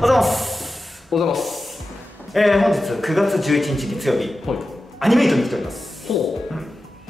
おはようございます。おはようございます。えー、本日9月11日月曜日。はい。アニメイトに来ております。ほ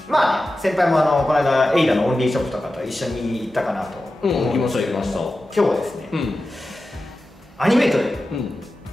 まあね先輩もあのこの間エイダのオンリーショップとかと一緒に行ったかなとううん思行きました行きました。今日はですね、うん。アニメイトでうん。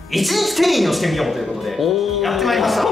一日店員をしてみようということでやってまいりました。い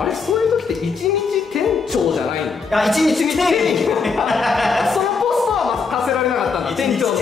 あれそういう時って一日店長じゃないの？や一日店員 そのポストはまず課せられなかったんだ。一日店長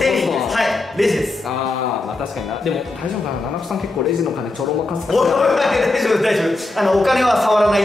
ああまあ確かにな。でも大丈夫かな？七子さん結構レジの金ちょろまかすかおい大丈夫大丈夫。あのお金は触らない。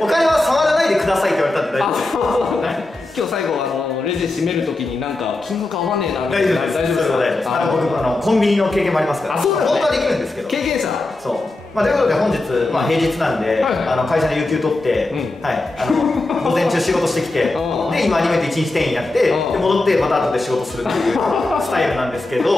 お金は触らないでくださいって言われたんで大あ丈そうなんだ。今日最後あのレジ閉める時になんか金額合わねえな夫大丈夫です。大丈夫です大丈夫です。あの僕もあのコンビニの経験もありますから。あそうね本当はできるんですけど。経験者。そうまあ、ということで本日、まあ、平日なんで、はいはい。あの会社で有給取って、うん。はい、あの 午前中仕事してきてうん。で今アニメで一日店員やってでうん。戻ってまた後で仕事するっていう スタイルなんですけど。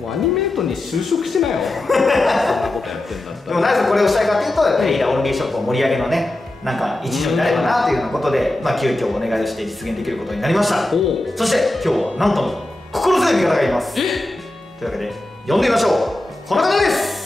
もうアニメートに就職してないよ。そんなことやってんだったら。でもなぜこれをしたいかというとやっぱりオンリーショップを盛り上げのねなんか一助になればなというようなことで、まあ、急遽お願いをして実現できることになりました。そして今日はなんとも心強い味方がいます。とえいうわけで呼んでみましょう。この方です。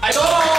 はい、どうも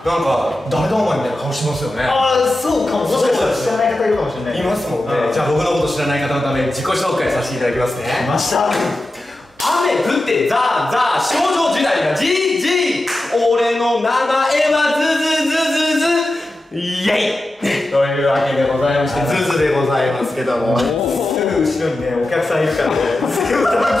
なんか誰だお前みたいな顔してますよね。ああそうかも。もしかしたら知らない方いるかもしれないいますもんね。うん。じゃあ僕のこと知らない方のために自己紹介させていただきます来ね。ました雨降ってザーザー少女時代がじいじい俺の名前はズズズズズイエイ。というわけでございまして、ズズでございますけども。すぐ後ろにねお客さんいるからね。全部多分聞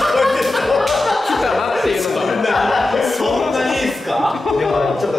こえてる来たなっていうのがそんなに。いいっすか？でもちょっと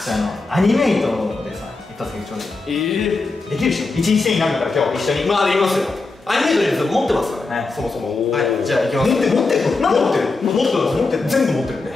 さえマジあのアニメイトでさ一発芸ちょうだいえできるでしょ一日店員なんだから今日一緒に。まあできますよ。アニメイトに持ってますからね。はい。そもそも。はい、じゃあ行きます。持って持って持ってる。持ってます。持ってる。全部持ってるんで、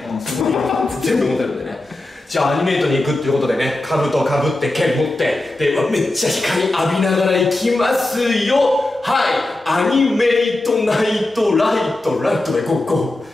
全部持ってるんでね。じゃあアニメイトに行くっていうことでね兜かぶって剣持ってでめっちゃ光浴びながら行きますよはいアニメイトナイトライトライトでゴーゴ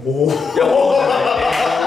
ーおお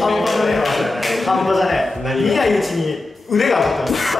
半端じゃねえ。半端じゃねえ何見ないうちに腕が上がってます。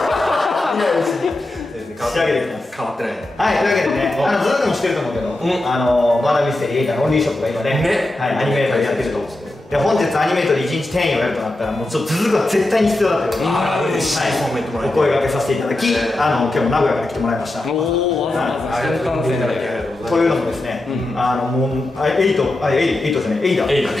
見ないうちに。仕上げてきてます。変わってないはい、というわけでね、あのずっとも知ってると思うけど、うん。あのマナミステリー映画のオンリーショップが今ね、ね。はい、アニメートでやってると思うんですけど、で本日アニメートで一日店員をやるとなったら、もうちょっと続くは絶対に必要だという。ことで、あら嬉しい。はい。お声掛けさせていただき、ねあの今日も名古屋から来てもらいました。おおわざわざ。新幹線でありがとうございます。というのもですね、うん。あのもうあエイトあエイエイトじゃないエイダエイダはい、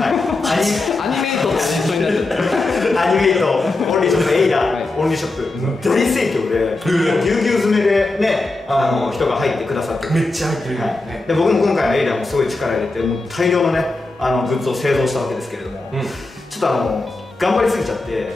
アニアニメートってになっちゃった。アニメイト、オンリーショップ、エイダ、はい。オンリーショップ、大盛況で、ぎゅうぎゅう詰めでね、あの人が入ってくださって、めっちゃ入ってるよはい。ね、で僕も今回のエイダもすごい力入れて、もう大量のね、あのグッズを製造したわけですけれども、うん。ちょっとあの頑張りすぎちゃって、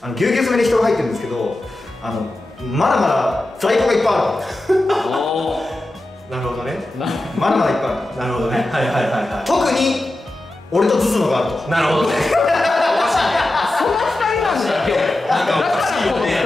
あのぎゅうぎゅう詰めで人が入ってるんですけど、あのまだまだ在庫がいっぱいあおおなるほどね。まだまだいっぱいある。なるほどね。はいはいはいは特に俺とズズのがあると。いなるほどね。その二人なんだよ。今日なんかおかしいよね。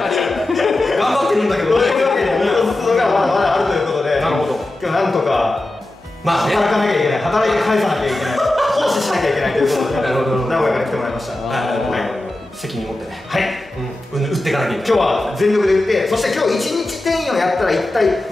頑張ってるんだけとどいうわけで、俺とズズのがまだまだあるということで、なるほど。今日なんとか。まあね。働かなきゃいけない。働いて返さなきゃいけない。奉仕しなきゃいけないということで。なるほど。名古屋から来てもらいました。はいはい。責任持ってね。はい。うん、打っていかなきゃいけない。今日は全力で売ってそして今日一日店員をやったら一体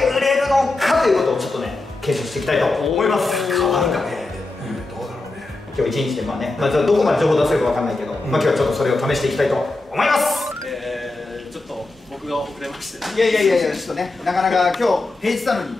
どれだけ売れるのかということをちょっとね検証していきたいと思います。変わるかね。でもねどうだろうね。今日一日でまあね、まあ、どこまで情報出せるかわかんないけど、まあ今日はちょっとそれを試していきたいと思います。えー、ちょっと僕が遅れましていやいやいやいやちょっとねなかなか今日平日なのに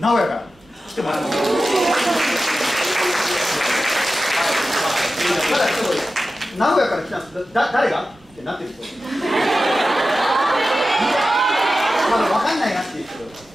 名古屋から来てもらいましたただちょっと名古屋から来たんです。だ誰が？ってなってる人まだ分かんないなっていう人。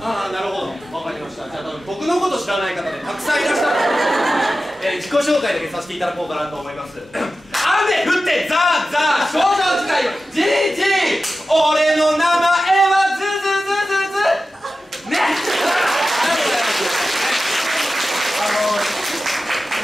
ああなるほど。わかりました。じゃあ多分僕のこと知らない方でたくさんいらっしゃる。えー、自己紹介だけさせていただこうかなと思います。雨降ってザーザー少女時代よじいじい俺の名前はズズズズズ。ね。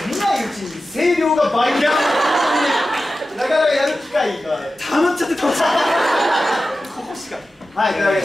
見ないうちに声量が倍になかなかやる機会が。たまっちゃってた。まっちゃってはいというわけで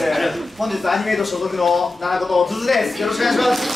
本日アニメイト所属の七子とズズです。よろしくお願いします。と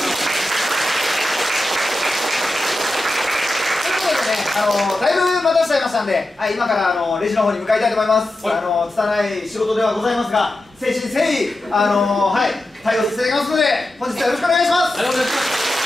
いうことでねあのだいぶ待たせちゃいましたんで、はい、今からあのレジの方に向かいたいと思います、あの拙い仕事ではございますが誠心誠意あのはい対応させていただきますので本日はよろしくお願いします。はいお願いします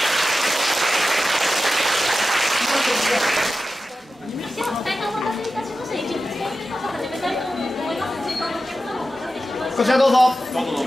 では、大変お待たせいたしました。一日店員の方始めたいと思います。時間の決算をお待たせしました。こちらどうぞどうぞ。どうぞ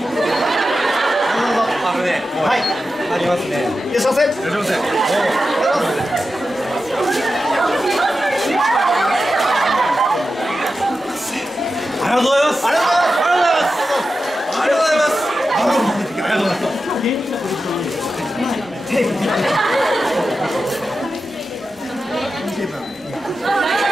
あのねはい。ありますね。いらっしゃいませ。いらっしゃいませ。ありがとうございます。ありがとうございます。ありがとうございま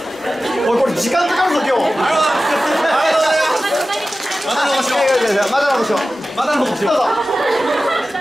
すおいこれ時間かかるぞ今日。ありがとうございます。またのご視聴まだのごしょまたのご視聴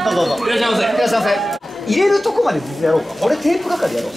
どうぞどう。ぞどうぞ。いらっしゃいませ。いらっしゃいませ。入れるとこまで実際やろう。か俺テープ係やろう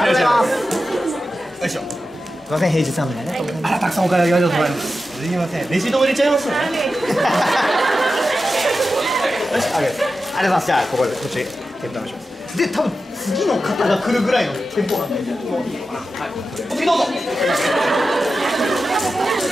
ありがとうございます。よいしょすいません平日なのにねあらたくさんお買い上げありがとうございます。すみません。レシートも入れちゃいますね。よしありがとうありがとうございます。じゃあここでこっち。テープお願いしますで多分次の方が来るぐらいのテンポなんで。はい。次どうぞ。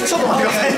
ちょっと待ってください。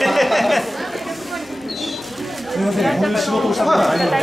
すみませんこういう仕事をしたことないので。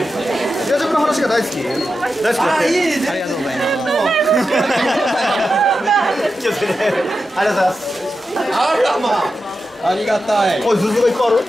ジャジャブの話が大好き。大好きだって。あいえいえありがとうございます。気をつけてありがとうございます。あらまあありがたいおいズズがいっぱいある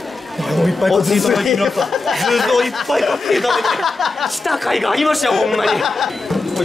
いっぱいおいズズがいっぱいあるずっといっぱい買っていただいてした甲斐がありましたよほんまに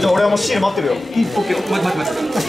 じゃあ俺はもうシール待ってるよ。オッケー待って待って待って。コス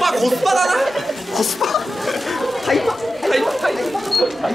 パコスパだな。コスパ。タイパはいはい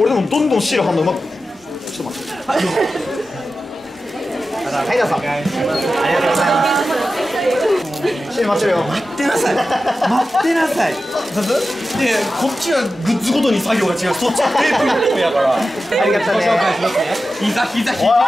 俺でもどんどんシール貼うまく。ちょっと待って。はい。はいどうぞありがとうございますよ。待ってなさい。待ってなさい。でこっちはグッズごとに作業が違う。そっちはテープ1本やから。ありがとうね。ご紹介します。ね膝膝膝。おい。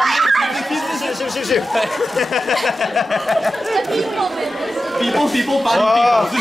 シールシールシールシールピーポンピーポンパーリーピーポンズ。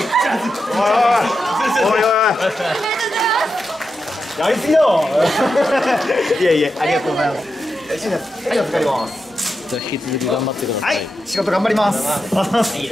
ッチ じゃあ引き続き頑張ってください、はい仕事頑張ります過労死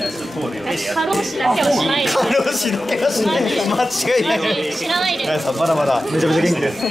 だけはしないで。彼氏だけがしない間違いない知らないで。皆さんまだまだめちゃめちゃ元気です。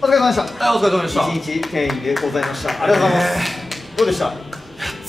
お疲れ様でした。はいお疲れ様でした一日店員でございました。ありがとうございます。どうでした？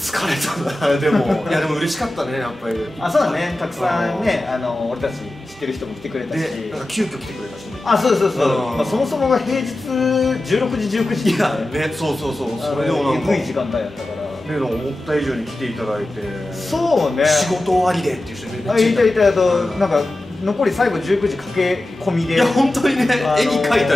疲れたなでも。いやでも嬉しかったねやっぱり。あ、そうだね。たくさんね、あの俺たち知ってる人も来てくれたし。でなんか急遽来てくれたしね。あ、そうそうです。うん。まあそもそもが平日16時19時いやねそうそうそうそれでもなんか。時間帯やったから。ね思った以上に来ていただいて。そうね。仕事終わりでっていう人めっちゃあ、いたいたあとうんなんか残り最後19時駆け込みで。いや本当にね絵に描いた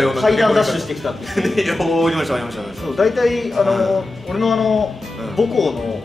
ような階段ダッシュしてきたってい やおりましたありましたありました。そう大体あの、俺のあの、うん。母校の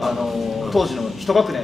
あの、うん当時の一学年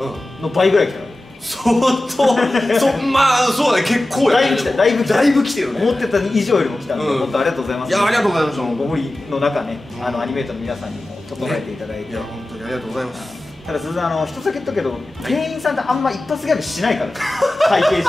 うん。の倍ぐらい来たよ相当。そまあそうだね。結構やね。だいぶ来た。だいぶ来た。だいぶ来てるね。思ってた以上よりも来たんで、うん。本当ありがとうございます。いやありがとうございましたご無理の中ね、うん。あのアニメートの皆さんにも整えていただいて、いや本当にありがとうございます。ただ鈴あの一つだけ言ったけど、店員さんってあんま一発ギャグしないから 会計士に。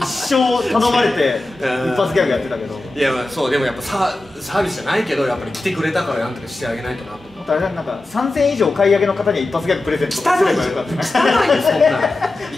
一生頼まれてうん。一発ギャグやってたけど。いやまあそうでもやっぱササービスじゃないけどやっぱり来てくれたからなんとかしてあげないとなととあれだなんか3000円以上お買い上げの方には一発ギャグプレゼントとかすればよかった。汚い。よそんな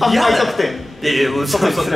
販売特典いやいやもうそうそうギ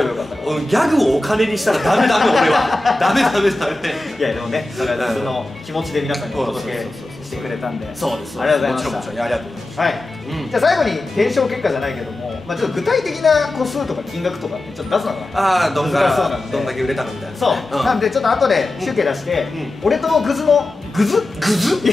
ャグをお金にしたらダメダメ俺は。ダメダメダメ。いやでもね、その気持ちで皆さんにお届けしてくれたんで、そうです。ありがとうございました。もちろんもちろん。いやありがとうございます。はい。うん。じゃあ最後に検証結果じゃないけども、まあちょっと具体的な個数とか金額とかってちょっと出すのがああどん難しそうなんで。どんだけ売れたかみたいな。そう、ん。なんでちょっと後で集計出して、ん。俺とグズのグズ？グズ？グ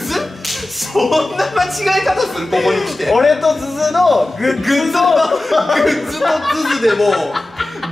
ズ？そんな間違い方する？ここに来て。俺とズズのググズのグッズとズズでも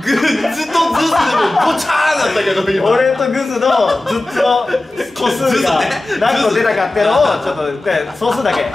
グッズとズズでもごちゃーだったけど今。俺とグズのずっと個数が何個出たかっていうのをちょっとで総数だけ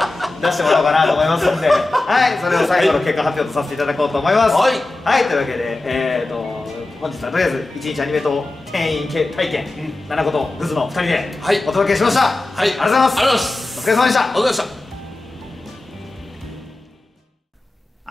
出してもらおうかなと思いますんで。はいそれを最後の結果発表とさせていただこうと思います。はい。はいというわけでえーと本日はとりあえず一日アニメと店員体験、七子とグズの2人ではい。お届けしました。はい。ありがとうございます。ありがとうございます。お疲れ様でした。ありがとうございました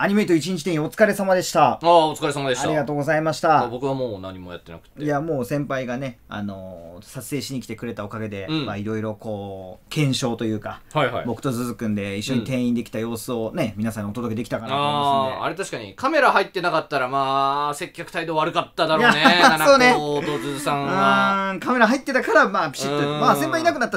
アアニメイト1日店員お疲れ様でした。ああお疲れ様でした。ありがとうございました。僕はもう何もやってなくて。いやもう先輩がね、あのー撮影しに来てくれたおかげで、うん。まあいろいろこう検証というか、はいはい。僕とズズくんで一緒に店員できた様子をね、皆さんにお届けできたかなと思いますんで。あああれ確かにカメラ入ってなかったらまあ接客態度悪かっただろうね。そうね。とずずさんは。カメラ入ってたからまあピシッとうん。まあ先輩いなくなった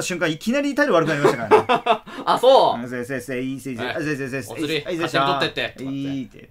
瞬間いきなり態度悪くなりましたからね あそう。うんせいせいせいせいせせいせいせいせい。お釣りはい勝手に取ってって。いいって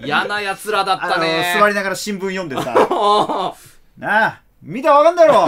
嫌なやつらだったね。座りながら新聞読んでさ。あ なあ見たらわかんだろ。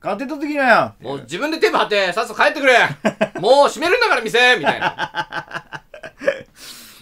勝手に取ってきなよ。ーもう自分でテープ貼ってさっさと帰ってくれ。もう閉めるんだから店みたいな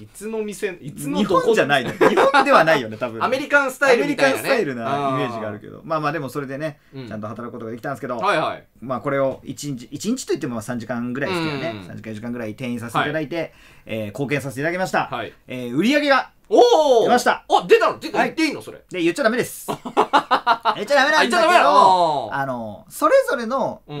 いつの店いつの日どこ本じゃないの 日本ではないよね多分アメリカンスタイルみたいなね。アメリカンスタイルなイメージがあるどけど。まあまあでもそれでね、うん。ちゃんと働くことができたんですけど、はいはい。まあこれを1日1日といってもまあ3時間ぐらいですけどね、うん。3時間4時間ぐらい転院させていただいて、えー貢献させていただきました、はい。えー売り上げがおお出ました。あ出たの？出たはい。言っていいの？それ。で言っちゃダメです。言っちゃダメなんだけあ言っちゃダメなどの？あのそれぞれの、うん。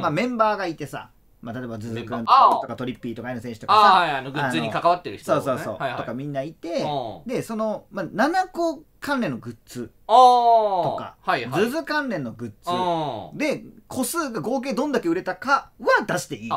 まあ、メンバーがいてさ、まあ、例えばズズ君とかトリッピーとかの選手とかあさあはいあのグッズに関わってる人そうそうそう、はいはい。とかみんないてうん。でその、まあ、7個関連のグッズとか、はいはい。ズズ関連のグッあズで個数が合計どんだけ売れたかは出していい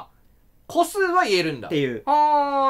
個数は言えるんだ。ていうあ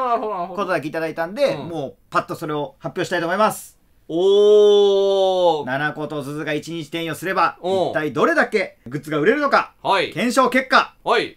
あなるほどなるほど。ことだけいただいたんで、うん。もうパッとそれを発表したいと思います。おお7個とズズが1日転用すれば一体どれだけグッズが売れるのかはい。検証結果。はい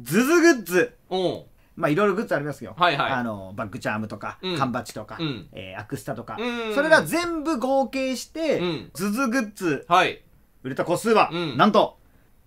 ズズグッズ。う。んまあいろいろグッズありますよ、はいはい。あのバッグチャームとか、うん。缶バッジとか、うん。えーアクスタとか、うん。それら全部合計して、うん。ズズグッズ。はい。売れた個数は、うん。なんと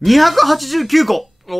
289個。お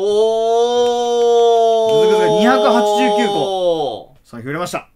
おズズグッズが289個。その日売れました。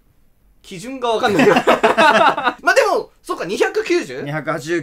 基準がわかんない。け どまあでもそうか 290?289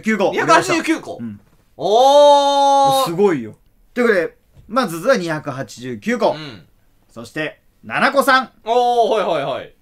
289個。売れました個、うん。おー。すごいよ。ということでまあズズは289個、うん。そして7個さんおーはいはいはい。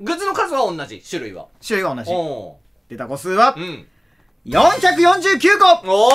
グッズの数は同じ。種類は。種類が同じ。お出た個数はーうん。449個。お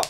ー。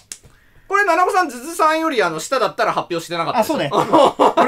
これ七子さんズズさんよりあの下だったら発表してなかったあそうね。俺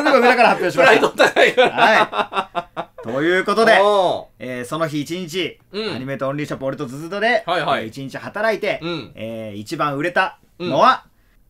のが上だから発表しプライドました高いから。はい。ということでおえーその日一日、うん。アニメートオンリーショップ俺とズズとで、はいはい。えー一日働いて、うん。えー一番売れたのは、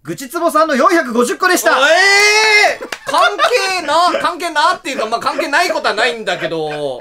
ぐちつぼさんの450個でした。ええー、関係な関係なっていうかまあ関係ないことはないんだけど。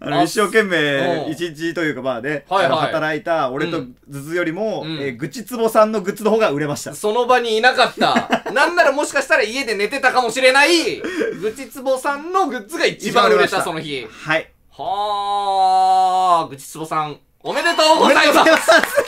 ああの一生懸う命ん。一日というかまあね、はいはい。働いた俺とうんズズよりも、うん。えーぐちつぼさんのグッズの方が売れました。その場にいなかった。なんならもしかしたら家で寝てたかもしれない。ぐちつぼさんのグッズが一番売れたその日。はい。はあぐちつぼさんおめでとうございます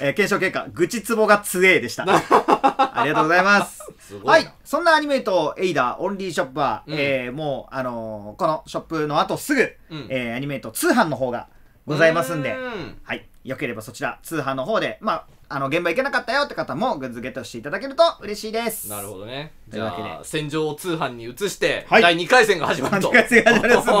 えー検証結果ぐちつぼが強えでした。ありがとうございます。すはいい。そんなアニメートエイダーオンリーショップは、うん。えーもう、あのーこのショップの後すぐ、うん。えーアニメート通販の方がございますんで。うん。はい。よければそちら通販の方でまああの現場行けなかったよって方もグッズゲットしていただけると嬉しいです。なるほどね。じというわけで。ゃあ戦場を通販に移して、はい。第2回戦が始まる3と回戦が始まりますん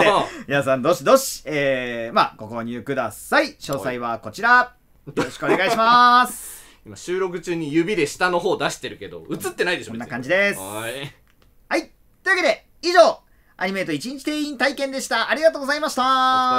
で。皆さんどしどしえー、まあご購入ください。詳細はこちらよろしくお願いします。今収録中に指で下の方出してるけど映ってないでしょこんな感じです。はい。はい。というわけで以上アニメート一日店員体験でした。ありがとうございました。お疲れ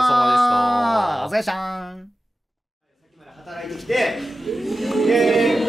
様お疲れさんさっきまで働いてきてで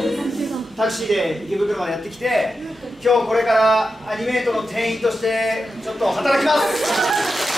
タクシーで池袋までやってきて今日これからアニメートの店員としてちょっと働きます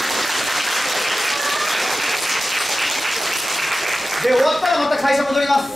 で終わったらまた会社戻ります。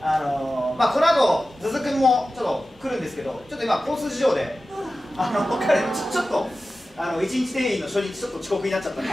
あのーまあこの後ズズ君もちょっと来るんですけどちょっと今交通事情であの彼ちちょっとあの一日店員の初日ちょっと遅刻になっちゃったんで。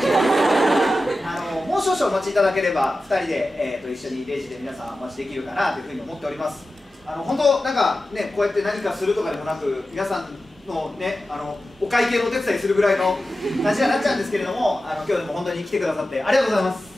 あのもう少々お待ちいただければ2人で、えー、と一緒にレジで皆さんお待ちできるかなというふうに思っております。あの本当なんかねこうやって何かするとかでもなく皆さんのねあのお会計のお手伝いするぐらいの感じになっちゃうんですけれどもあの今日でも本当に来てくださってありがとうございます。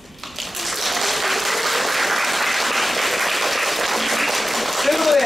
ということで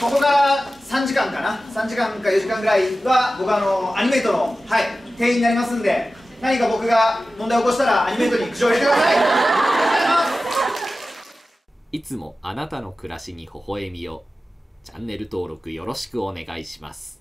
ここが3時間かな？3時間か4時間ぐらいは僕あのアニメートの、はい、店員になりますんで何か僕が問題を起こしたらアニメートに苦情を入れてください。いつもあなたの暮らしに微笑みを。チャンネル登録よろしくお願いします。